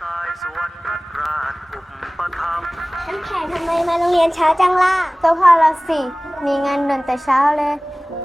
สายสวนรักราชอุปถัมภ์น้ำแข็งทำไมมาโรงเรียนช้าจังล่ะก็พอเราสิ มีงานด่วนแต่เช้าเลย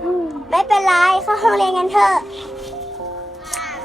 อืมไม่เป็นไรเข้าห้องเรียนกันเถอะ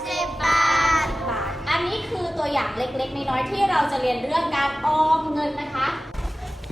สิบบาทบาท อันนี้คือตัวอย่างเล็กๆน้อยๆที่เราจะเรียนเรื่องการออมเงินนะคะ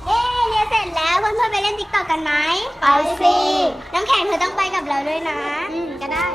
เอ๊ะเรียนเสร็จแล้วเพื่อนๆไปเล่นติ๊กต็อกกันไหมไปสิ น้ำแข็งเธอต้องไปกับเราด้วยนะ อืมก็ได้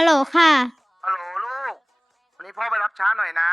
ฮัลโหลค่ะ ฮัลโหลลูก วันนี้พ่อไปรับช้าหน่อยนะ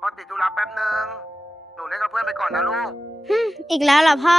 พ่อติดธุระแป๊บหนึ่งหนูเล่นกับเพื่อนไปก่อนนะลูกอีกแล้วเหรอพ่อ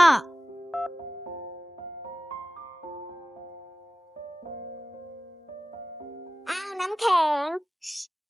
อ้าวน้ำแข็ง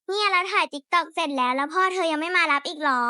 เนี่ยเราถ่ายติ๊กต็อกเสร็จแล้วแล้วพ่อเธอยังไม่มารับอีกเหรอ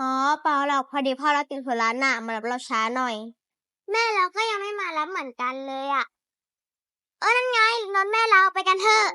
อ๋อเปล่าหรอกพอดีพ่อเราติดธุระน่ะมารับเราช้าหน่อย แม่เราก็ยังไม่มารับเหมือนกันเลยอะ เออนั่นไงรถแม่เราไปกันเถอะ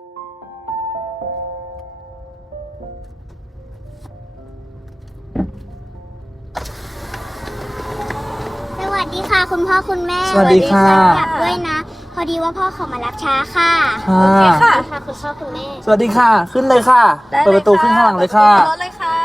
สวัสดีค่ะ คุณพ่อคุณแม่สวัสดีค่ะกลับด้วยนะ พอดีว่าพ่อเขามารับช้าค่ะค่ะโอเคค่ะ ค่ะคุณพ่อคุณแม่ สวัสดีค่ะ ขึ้นเลยค่ะเปิดประตูขึ้นข้างหลังเลยค่ะรถเลยค่ะ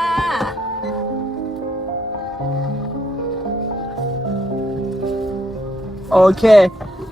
โอเค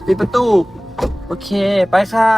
ปิดประตู โอเค ไปค่ะ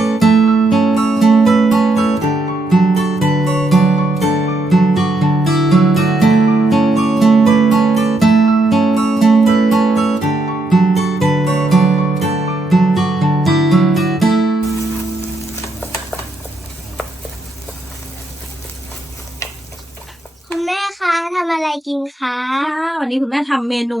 คุณแม่คะทำอะไรกินคะ ค่ะวันนี้คุณแม่ทำเมนู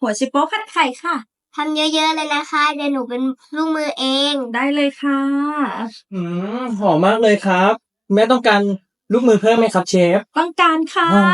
หัวชิโป้ผัดไข่ค่ะ ทำเยอะๆเลยนะคะ เดี๋ยวหนูเป็นลูกมือเอง ได้เลยค่ะอืมหอมมากเลยครับ แม่ต้องการลูกมือเพิ่มไหมครับเชฟ ต้องการค่ะ อ๋อ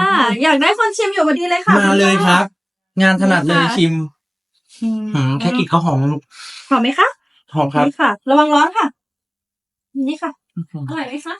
อยากได้คนชิมอยู่พอดีเลยค่ะมาเลยครับ งานถนัดเลยค่ะชิมอืมอืมแค่กลินก็หอมแล้วลูกหอมไหมคะหอมครับ นี่ค่ะ ระวังร้อนค่ะ นี่ค่ะอร่อยไหมคะ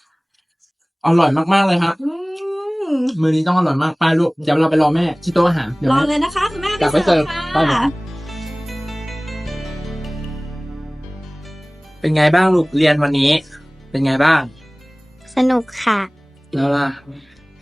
อร่อยมากๆเลยครับ อืมมือนี้ต้องอร่อยมากไปลูกเดี๋ยวเราไปรอแม่ที่โต๊ะอาหารเดี๋ยวรอแม่ เลยนะคะคุณแม่อยากไปเสิร์ฟไปหน่อ เป็นไงบ้างลูกเรียนวันนี้ เป็นไงบ้าง สนุกค่ะ แล้วล่ะ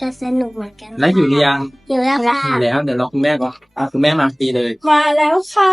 ก็สนุกเหมือนกันแล้วอยู่หรือยังอยู่แล้วค่ะอยู่แล้ว เดี๋ยวรอคุณแม่ก่อนอะคุณแม่มาฟรีเลย มาแล้วค่ะ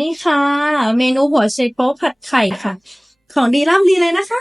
นี่ค่ะ เมนูหัวชิโป้ผัดไข่ค่ะ ของดีร่ำดีเลยนะคะ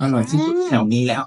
อร่อยที่สุดแถวนี้แล้ว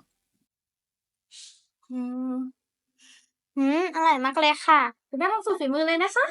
อืมอืมอร่อยมากเลยค่ะคุณแม่ลองสูตรฝีมือเลยนะคะ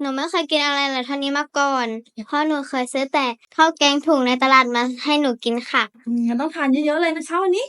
หนูไม่เคยกินอะไรเลยเท่านี้มาก่อน เพราะหนูเคยซื้อแต่ข้าวแกงถุงในตลาดมาให้หนูกินค่ะอืมงั้นต้องทานเยอะๆเลยนะคะวันนี้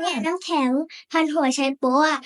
เนี่ยน้ำแข็งพันหัวไชโป๊ะอะ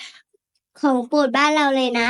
ของโปรดบ้านเราเลยนะ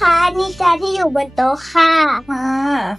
คะนี่จานที่อยู่บนโต๊ะค่ะค่ะ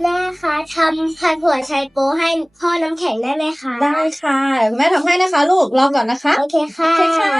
แม่คะทำพันหัวไชโป๊ะให้พ่อน้ำแข็งได้ไหมคะได้ค่ะคุณแม่ทำให้นะคะ ลูกรอก่อนนะคะโอเคค่ะ โอเคค่ะ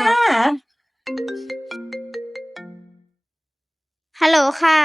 ฮัลโหลค่ะ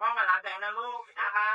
พ่อมารับแล้วนะลูกนะคะ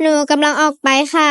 หนูกำลังออกไปค่ะ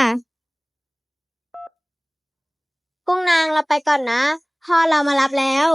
กุ้งนางเราไปก่อนนะ พ่อเรามารับแล้ว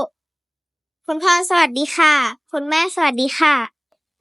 คุณพ่อสวัสดีค่ะ คุณแม่สวัสดีค่ะ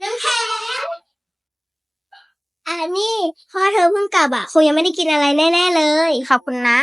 น้ำแข็งอันนี้พ่อเธอเพิ่งกลับอะคงยังไม่ได้กินอะไรแน่ ๆ เลย ขอบคุณนะ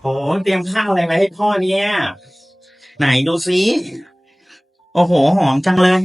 โหเตรียมข้าวอะไรไว้ให้พ่อเนี่ย ไหนดูซิ โอ้โห หอมจังเลย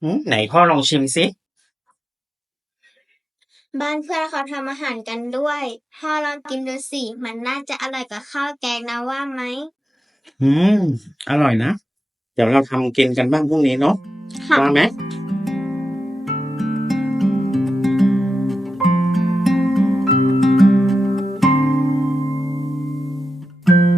หืมไหนพ่อลองชิมซิ บ้านเพื่อนเขาทำอาหารกันด้วยพ่อลองกินดูสิมันน่าจะอร่อยกว่าข้าวแกงนะว่าไหม อืม อร่อยนะ เดี๋ยวเราทำกินกันบ้างพรุ่งนี้เนาะค่ะ ว่าไหมค